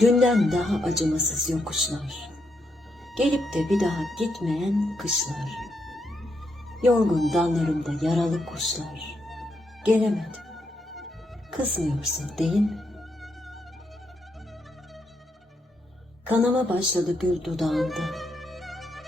Dünden daha acımasız yokuşlar. Gelip de bir daha gitmeyen kışlar. Yorgun dallarımda yaralı kuşlar. Gelemedim. Kızmıyorsun değil mi? Kanama başladı gül dudağında.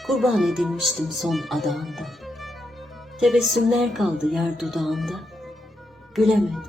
Kurban edilmiştim son adağında. Tebessümler kaldı yer dudağında. Gülemedim.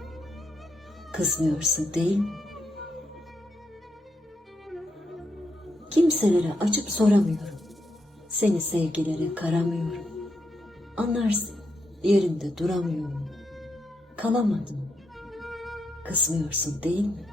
Kızmıyorsun değil mi? Kimselere açıp soramıyorum. Seni sevgilere karamıyorum. Anlarsın yerinde duramıyorum. Kalamadım. Kızmıyorsun değil mi?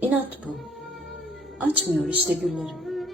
İnat bu. Açmıyor işte güllerim.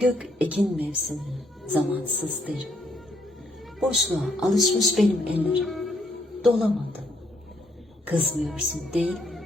Gök ekin mevsimi, zamansız derim. Boşluğa alışmış benim ellerim. Dolamadım. Kızmıyorsun değil mi?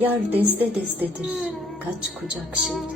Yar deste destedir, kaç kucak şimdi.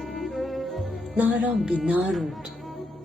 Naran bir nar oldu,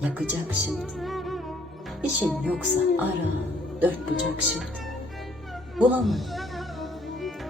yakacak şimdi. İşin yoksa ara, dört bucak şimdi. Bulamadım,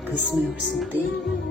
kızmıyorsun değil mi?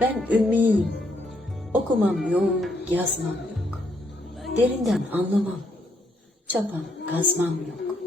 Ben ümmiyim, okumam yok, yazmam yok. Derinden anlamam, çapam, kazmam yok.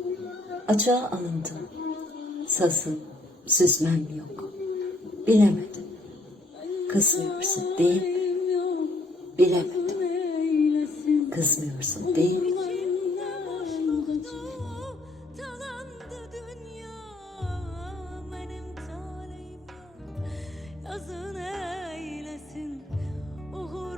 Açığa alındım, sazım, süzmem yok. Bilemedim, kızmıyorsun değil mi? Bilemedim, kızmıyorsun değil mi?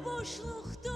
İçimde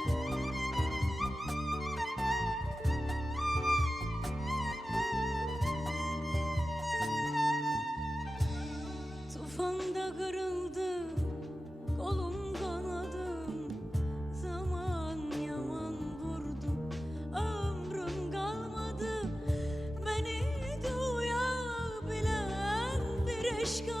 bir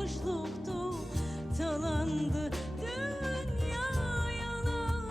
boşluktu, talandı dünya yalan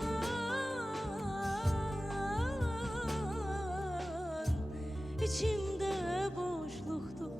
İçimde boşluktu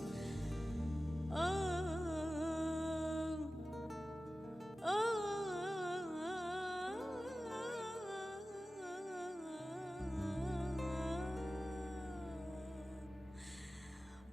ah, ah.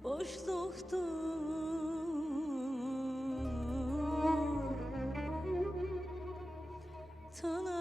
Boşluktu sana